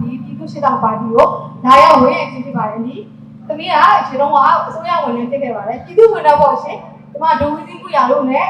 ဒီပြည်သူ့ရှစ်တောင်ပါတီကိုလာရောက်ဝင်ရခြင်းဖြစ်ပါတယ်ဒီသမီးကခြေတော့ကအစိုးရဝင်နေဖြစ်ခဲ့ပါတယ်ပြည်သူ့ဝင်တော့ပေါ့ရှင်ဒီမှာဒုဝီစီကုရလို့နဲ့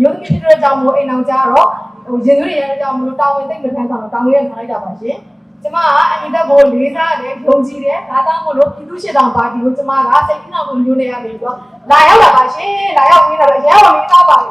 မျိုးသမီးဖြစ်တဲ့ကြောင့်မို့အိမ်အောင်ကြတော့ဟိုရင်သွေးတွေရတဲ့ကြောင့်မို့တာဝန်သိမ့်မထမ်းဆောင်တော့တာဝန်ရထားလိုက်တာပါရှင်ကျမကအနိတက်ကိုလေးစားတယ်ယုံကြည်တယ်ဒါကြောင့်မို့လို့ပြည်သူ့ရှစ်တောင်ပါတီကိုကျမကစိတ်နှောက်မှုမျိုးနေရပြီတော့လာရောက်လာပါရှင်လာရောက်ပြီးတော့ရအောင်လေးသားပါလေ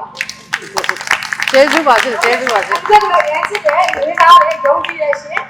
ကျေးဇူးပါရှင်ကျေးဇူးပါရှင်ဒီလိုရဲချစ်တယ်လေးစားတယ်ယုံကြည်တယ်ရှင်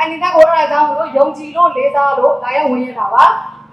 အနိတက်ကိုအဲ့ဒါကြောင့်မို့လို့ယုံကြည်လို့လေးစားလို့လာရောက်ဝင်ရတာပါ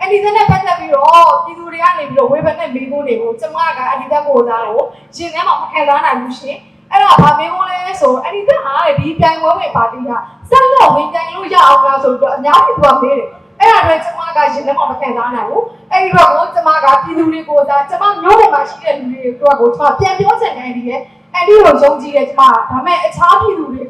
အနိတက်နဲ့ပတ်သက်ပြီးတော့ပြည်သူတွေကနေပြီးတော့ဝေဖန်တဲ့မိကုန်းတွေကိုကျမကအနိတက်ကိုသားကိုရှင်ထဲမှာမခံစားနိုင်ဘူးရှင်အဲ့တော့ဗာမေကုန်းလဲဆိုအနိတက်ဟာဒီပြိုင်ပွဲဝင်ပါတီကဆက်လက်ဝင်ပြိုင်လို့ရအောင်လားဆိုတော့အများကြီးသူကမေးတယ်အဲ့ဒါအတွက်ကျမကရှင်ထဲမှာမခံစားနိုင်ဘူးအဲ့ဒီတော့ကိုကျမကပြည်သူတွေကိုသားကျမမျိုးတွေမှာရှိတဲ့လူတွေကိုကိုကျမပြန်ပြောချင်တယ်ဒီရဲ့အဲ့ဒီကိုယုံကြည်တယ်ကျမဒါပေမဲ့အခြားပြည်သူတွေ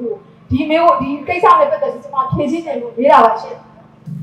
ကို ဒီမေကိုဒီကိစ္စနဲ့ပတ်သက်ပြီးကျွန်မဖြေရှင်းတယ်လို့မေးတာပါရှင်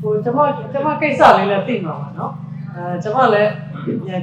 ဟိုကျွန်မကျွန်မကိစ္စလေးလည်းသိမှာပါနော်အဲကျွန်မလည်း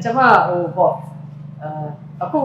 ကျွန်မဟိုပေါ့အဲအခု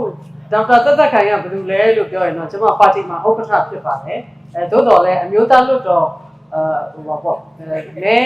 ဒေါက်တာသက်သက်ခိုင်ကဘယ်လိုလဲလို့ပြောရင်တော့ကျွန်မပါတီမှာဥက္ကဋ္ဌဖြစ်ပါတယ်အဲသို့တော်လည်းအမျိုးသားလွတ်တော်အဲဟိုပါပေါ့အဲ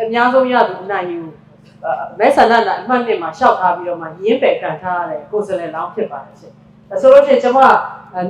အများဆုံးရသူအနိုင်ယူမဲဆန္ဒနာအမှတ်နှစ်မှာရှောက်ထားပြီးတော့မှရင်းပယ်ကန်ထားရတယ်ကိုယ်စလဲလောင်းဖြစ်ပါတယ်ရှင် ဆိုလို့ရှိရင်ကျွန်မ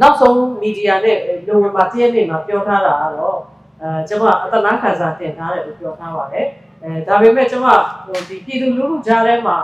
နောက်ဆုံးမီဒီယာနဲ့လုံဝင်မှာတည့်ရနေမှာပြောထားတာကတော့အဲကျွန်မအတနာခံစာတင်ထားတယ်လို့ပြောထားပါတယ်အဲဒါပေမဲ့ကျွန်မဟိုဒီပြည်သူလူထုကြားထဲမှာ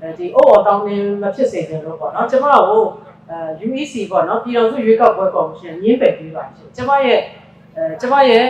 အဲဒီအိုးအော်တောင်းနေမဖြစ်စေချင်လို့ပေါ့နော်ကျွန်မကိုအဲ UEC ပေါ့နော်ပြည်တော်စုရွေးကောက်ပွဲကော်မရှင်ရင်းပယ်ပေးပါရှင်ကျွန်မရဲ့အဲကျွန်မရဲ့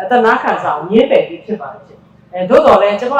အတနာခံစာကိုရင်းပယ်ပေးဖြစ်ပါတယ်ရှင် အဲသို့တော်လည်းကျွန်မ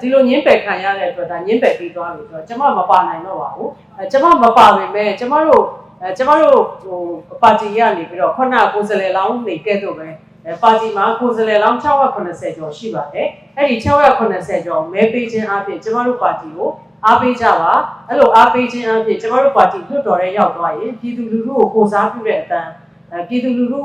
ဒီလိုညင်းပယ်ခံရတဲ့အတွက်ဒါညင်းပယ်ပြီးသွားပြီဆိုတော့ကျွန်မမပါနိုင်တော့ပါဘူးအဲကျွန်မမပါပေမဲ့ကျွန်မတို့အဲကျွန်မတို့ဟိုပါတီရနေပြီးတော့ခုနကကိုယ်စားလှယ်လောင်းနေကဲ့သို့ပဲအဲပါတီမှာကိုယ်စားလှယ်လောင်း680ကျော်ရှိပါတယ်အဲ့ဒီ680ကျော်မဲပေးခြင်းအပြင်ကျွန်မတို့ပါတီကိုအားပေးကြပါအဲ့လိုအားပေးခြင်းအပြင်ကျွန်တော်တို့ပါတီလွတ်တော်ရဲရောက်သွားရင်ပြည်သူလူထုကိုကိုစားပြုတဲ့အတန်းအဲ ပြည်သူလူထု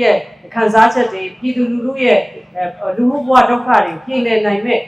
ရဲ့ခံစားချက်တွေပြည်သူလူထုရဲ့အဲလူမှုဘဝဒုက္ခတွေပြည်လည်နိုင်မဲ့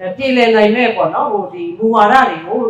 အဲပြည်လည်နိုင်မဲ့ပေါ့နော်ဟိုဒီမူဝါဒတွေကို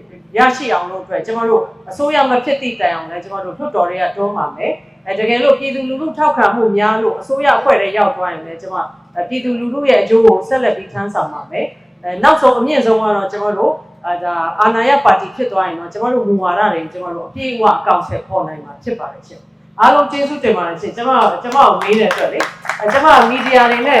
ရရှိအောင်လို့အတွက်ကျွန်တော်တို့အစိုးရမဖြစ်သည့်တိုင်အောင်လည်းကျွန်တော်တို့လွတ်တော်တွေကတွန်းပါမယ်အဲတကယ်လို့ပြည်သူလူထုထောက်ခံမှုများလို့အစိုးရအဖွဲ့တွေရောက်သွားရင်လည်းကျွန်တော်ပြည်သူလူထုရဲ့အကျိုးကိုဆက်လက်ပြီးထမ်းဆောင်ပါမယ်အဲနောက်ဆုံးအမြင့်ဆုံးကတော့ကျွန်တော်တို့အဲဒါအာဏာရပါတီဖြစ်သွားရင်တော့ကျွန်တော်တို့မူဝါဒတွေကျွန်တော်တို့အပြည့်အဝအကောင့်ဆက်ပေါ်နိုင်မှာဖြစ်ပါတယ်ရှင် အားလုံးကျေးဇူးတင်ပါတယ်ရှင်ကျွန်မကျွန်မကိုမေးတဲ့အတွက်လေအဲကျွန်မမီဒီယာတွေနဲ့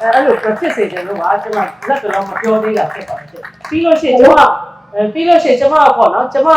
အဲ့လိုဖြစ်စေတယ်လို့ပါကျွန်မလက်တော်မပြောသေးတာဖြစ်ပါတယ်ရှင်ပြီးလို့ရှိရင်ကျွန်မအဲပြီးလို့ရှိရင်ကျွန်မပေါ့နော်ကျွန်မ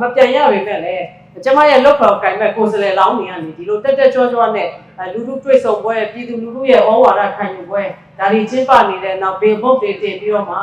မပြန်ရပေမဲ့လည်းကျမရဲ့လောက်ပေါ်ကင်မဲ့ကိုယ်စလဲလောင်းနေကနေဒီလိုတက်တက်ကြွကြွနဲ့လူလူတွေ့ဆုံပွဲပြည်သူလူထုရဲ့ဩဝါဒခံယူပွဲဒါတွေကျင်းပနေတဲ့နောက်ဘေဘုတ်တွေတင်ပြီးတော့မှ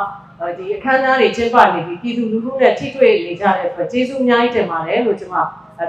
ဒီအခမ်းအနားတွေကျင်းပနေပြီးပြည်သူလူထုနဲ့ထိတွေ့နေကြတဲ့အတွက်ကျေးဇူးအများကြီးတင်ပါတယ်လို့ကျွန်မ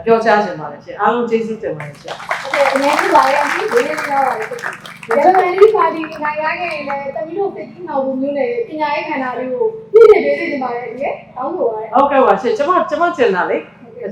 ပြောကြားချင်ပါတယ်ရှင်အားလုံးကျေးဇူးတင်ပါတယ်ရှင်ဟုတ်ကဲ့အများကြီးပါရဲ့ဒီဝေးလေးပြောပါရစေဒီကနေ့ပါတီနိုင်ရခဲ့ရင်လည်းတမီးတို့ပြည်ကြီးနောက်ဘူးမျိုးနဲ့ပညာရေးခန္ဓာလေးကိုပြည့်ပြည့်လေးလေးတင်ပါတယ်ဒီတောင်းဆိုပါတယ်ဟုတ်ကဲ့ပါရှင်ကျွန်မကျွန်မကျင်တာလေ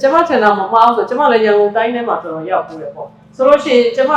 ကျွန်မကျင်တာမမအောင်ဆိုကျွန်မလည်းရန်ကုန်တိုင်းထဲမှာတော်တော်ရောက်ဘူးလေပေါ့ ဆိုလို့ရှိရင်ကျမ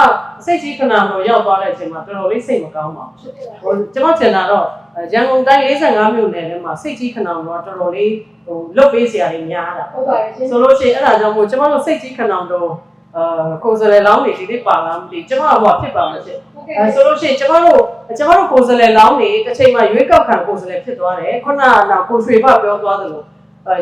စိတ်ကြီးခဏတော့ရောက်သွားတဲ့အချိန်မှာတော်တော်လေးစိတ်မကောင်းပါဘူး။ကျမထင်တာတော့ရန်ကုန်တိုင်း55မြို့နယ်ထဲမှာစိတ်ကြီးခဏတော့တော်တော်လေးဟိုလွတ်ပေးစရာတွေများတာပေါ့။ဆိုလို့ရှိရင်အဲ့ဒါကြောင့်မို့ကျမတို့စိတ်ကြီးခဏတော့အာကိုယ်စလဲလောင်းနေဒီနေ့ပါလားမသိကျမကဘာဖြစ်ပါမလဲဖြစ်အဲဆိုလို့ရှိရင်ကျမတို့ကျမတို့ကိုယ်စလဲလောင်းနေတစ်ချိန်မှာရွေးကောက်ခံကိုယ်စလဲဖြစ်သွားတယ်ခုနကကိုယ်ရွှေဘပြောသွားသလို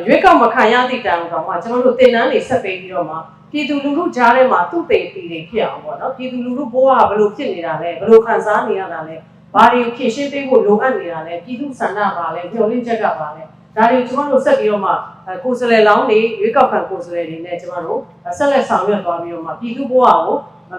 ရွေးကောက်မခံရသည့်တိုင်အောင်မှကျမတို့တင်နန်းတွေဆက်ပေးပြီးတော့မှပြည်သူလူထုကြားထဲမှာသူ့ပေပီတွေဖြစ်အောင်ပေါ့နော်ပြည်သူလူထုဘဝကဘယ်လိုဖြစ်နေတာလဲဘယ်လိုခံစားနေရတာလဲဘာတွေကိုဖြည့်ရှင်းပေးဖို့လိုအပ်နေတာလဲပြည်သူဆန္ဒပါလဲမျှော်လင့်ချက်ကပါလဲဒါတွေကျမတို့ဆက်ပြီးတော့မှကိုယ်စလဲလောင်းနေရွေးကောက်ခံကိုယ်စလဲတွေနဲ့ကျမတို့ဆက်လက်ဆောင်ရွက်သွားပြီးတော့မှပြည်သူဘဝကို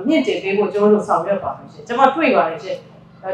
မြင့်တင်ပေးဖို့ကျမတို့ဆောင်ရွက်ပါမယ်ရှင်ကျမတွေ့ပါတယ်ရှင်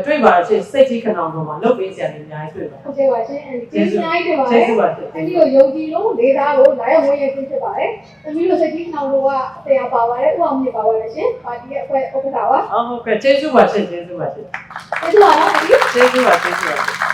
တွေ့ပါတော့ချင်းစိတ်ကြီးခဏအောင်တော့မှလုပ်ပေးစရာလည်းအများကြီးတွေ့ပါဟုတ်ကဲ့ပါရှင်အန်ဒီကျေးဇူးအများကြီးတင်ပါတယ်ကျေးဇူးပါရှင်အန်ဒီကိုယုံကြည်လို့ဒေတာကိုလာရောက်ဝင်ရခြင်းဖြစ်ပါတယ်သမီးတို့စိတ်ကြီးခဏအောင်တော့ဆရာပါပါတယ်ဦးအောင်မြေပါပါတယ်ရှင်ပါတီရဲ့အဖွဲ့ဥက္ကဋ္ဌပါဟုတ်ကဲ့ကျေးဇူးပါရှင်ကျေးဇူးပါရှင်ကျေးဇူးပါနော်ကျေးဇူးပါကျေးဇူးပါ